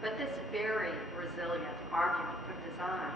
But this very resilient argument for design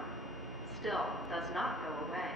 still does not go away.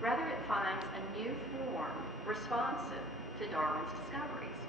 Rather, it finds a new form responsive to Darwin's discoveries.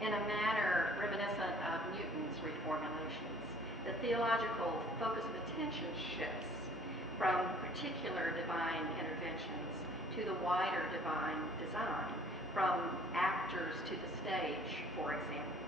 In a manner reminiscent of Newton's reformulations, the theological focus of attention shifts from particular divine interventions to the wider divine design, from actors to the stage, for example.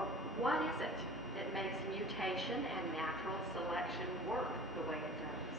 Uh, what is it that makes mutation and natural selection work the way it does?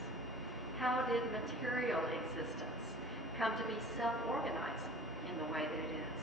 How did material existence come to be self-organizing in the way that it is?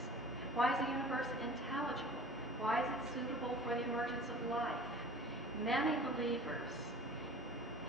Why is the universe intelligible? Why is it suitable for the emergence of life? Many believers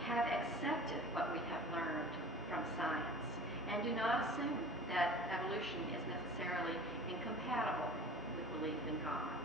have accepted what we have learned from science and do not assume that evolution is necessarily incompatible with belief in God.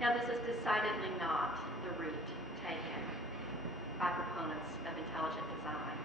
Now, this is decidedly not the route taken by proponents of intelligent design.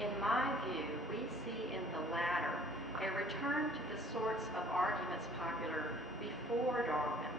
In my view, we see in the latter a return to the sorts of arguments popular before Darwin.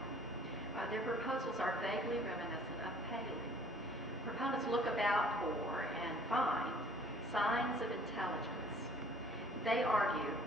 Uh, their proposals are vaguely reminiscent of Paley. Proponents look about for and find signs of intelligence. They argue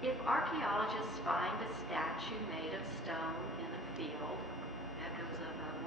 if archaeologists find a statue made of stone in a field,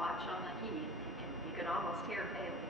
watch on the heath, you can, you can almost hear Paley,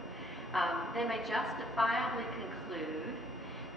um, they may justifiably conclude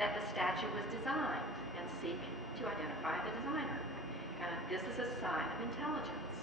that the statue was designed and seek to identify the designer. Uh, this is a sign of intelligence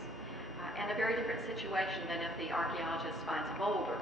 uh, and a very different situation than if the archaeologist finds a boulder.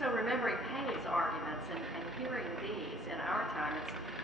So remembering Paley's arguments and, and hearing these in our time,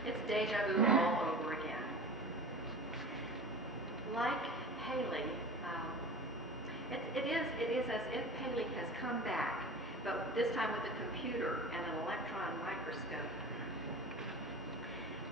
it's, it's deja vu all over again. Like Paley, um, it, is, it is as if Paley has come back but this time with a computer and an electron microscope.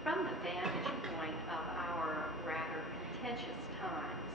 From the vantage point of our rather contentious times,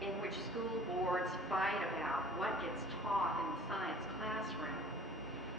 in which school boards fight about what gets taught in the science classroom,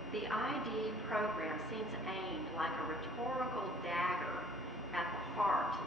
the ID program seems aimed like a rhetorical dagger at the heart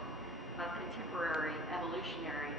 of contemporary evolutionary.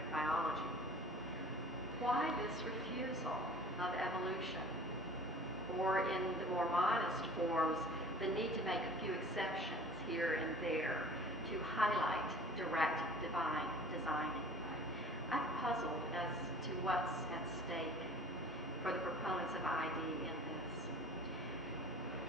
Why this refusal of evolution? or in the more modest forms, the need to make a few exceptions here and there to highlight direct divine designing. I've puzzled as to what's at stake for the proponents of ID in this.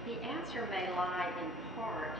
The answer may lie in part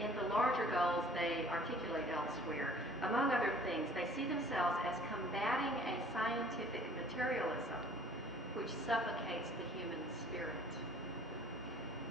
in the larger goals they articulate elsewhere. Among other things, they see themselves as combating a scientific materialism which suffocates the human spirit.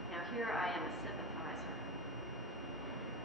Now here I am a sympathizer.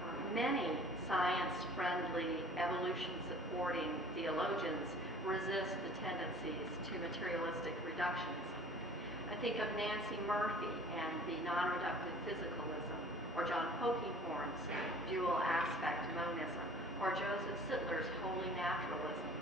Uh, many science-friendly, evolution-supporting theologians resist the tendencies to materialistic reductionism. I think of Nancey Murphy and the non-reductive physicalism, or John Polkinghorne's dual aspect monism, or Joseph Sittler's holy naturalism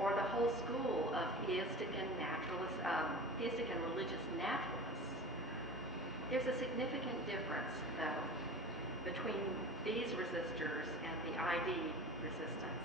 or the whole school of theistic and naturalist, um, theistic and religious naturalists. There's a significant difference, though, between these resistors and the ID resistance.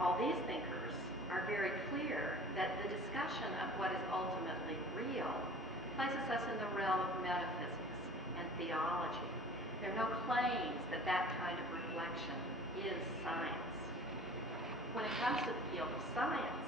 All these thinkers are very clear that the discussion of what is ultimately real places us in the realm of metaphysics and theology. There are no claims that that kind of is science when it comes to the field of science,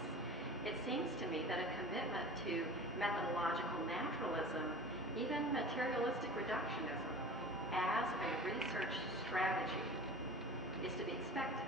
it seems to me that a commitment to methodological naturalism, even materialistic reductionism, as a research strategy is to be expected,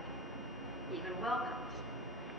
even welcomed,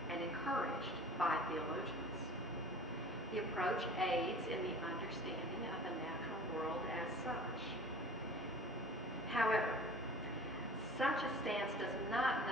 and encouraged by theologians. The approach aids in the understanding of the natural world as such. However, such a stance does not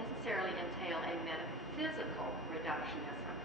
necessarily entail a metaphysical reductionism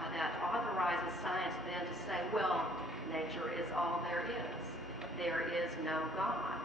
uh, that authorizes science then to say, well, nature is all there is. There is no God.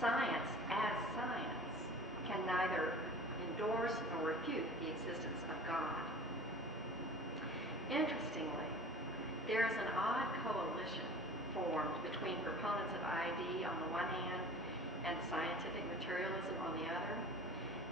Science, as science, can neither endorse nor refute the existence of God. Interestingly, there is an odd coalition formed between proponents of ID on the one hand and scientific materialism on the other.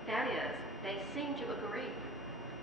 That is, they seem to agree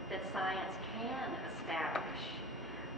that science can establish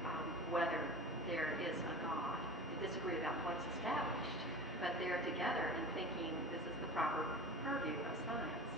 um, whether there is a God. They disagree about what's established, but they're together in thinking this is the proper purview of science.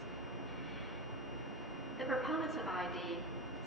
The proponents of ID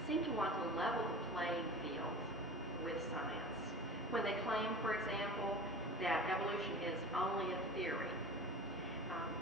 seem to want to level the playing field with science. When they claim, for example, that evolution is only a theory,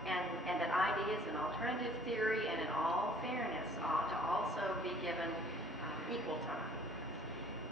and, and that ID is an alternative theory and in all fairness ought to also be given um, equal time.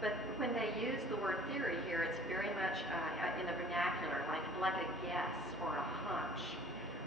But when they use the word theory here, it's very much uh, in the vernacular, like, like a guess or a hunch.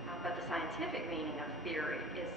Uh, but the scientific meaning of theory is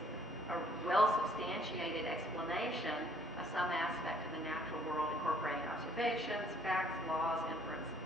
a well-substantiated explanation of some aspect of the natural world incorporating observations, facts, laws, inferences,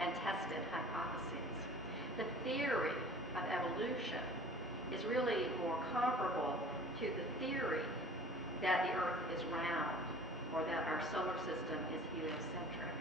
and tested hypotheses. The theory of evolution is really more comparable to the theory that the Earth is round or that our solar system is heliocentric.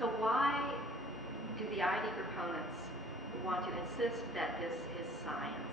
So why do the ID proponents want to insist that this is science?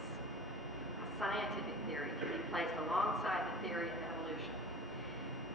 A scientific theory to be placed alongside the theory of evolution.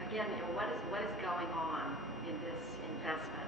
Again, you know, what is what is going on in this investment?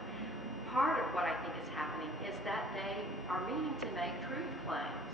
Part of what I think is happening is that they are meaning to make truth claims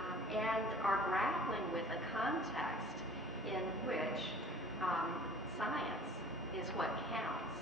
um, and are grappling with a context in which um, science is what counts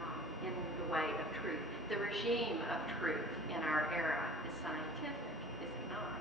um, in the way of truth. The regime of truth in our era is scientific, is it not?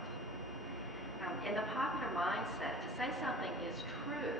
Um, in the popular mindset, to say something is true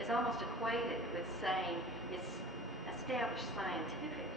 is almost equated with saying it's established scientifically.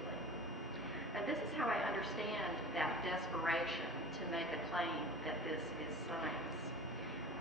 And this is how I understand that desperation to make a claim that this is science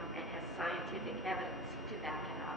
um, and has scientific evidence to back it up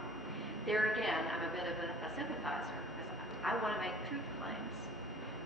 there again, I'm a bit of a, a sympathizer. I want to make truth claims.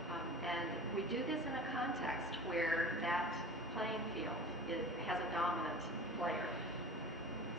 Um, and we do this in a context where that playing field is, has a dominant player.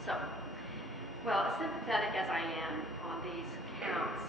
So, well, sympathetic as I am on these counts,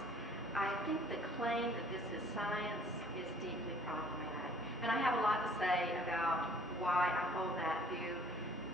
I think the claim that this is science is deeply problematic. And I have a lot to say about why I hold that view.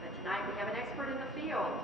But tonight we have an expert in the field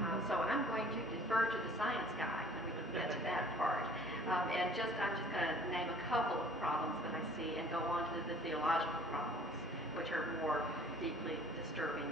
uh, so I'm going to defer to the science guy when we get to that part. Um, and just, I'm just going to name a couple of problems that I see and go on to the theological problems, which are more deeply disturbing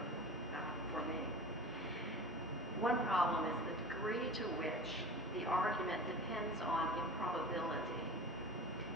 uh, for me. One problem is the degree to which the argument depends on improbability,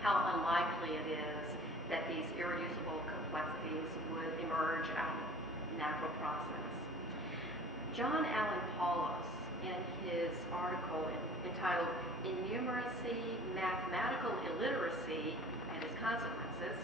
how unlikely it is that these irreducible complexities would emerge out of natural process. John Allen Paulos, in his article entitled Innumeracy, Mathematical Illiteracy and Its Consequences,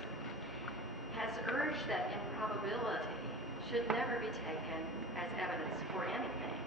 has urged that improbability should never be taken as evidence for anything.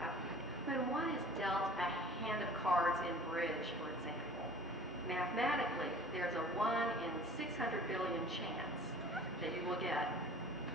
Uh, when one is dealt a hand of cards in bridge, for example, mathematically there's a 1 in 600 billion chance that you will get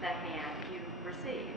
the hand you receive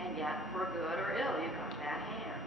and yet for good or ill you got that hand.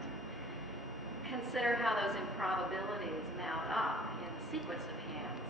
Consider how those improbabilities mount up in the sequence of hands,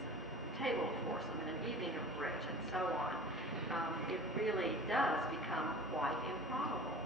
table foursome and an evening of bridge and so on. Um, it really does become quite improbable.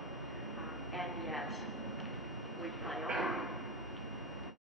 Um, and yet we play on.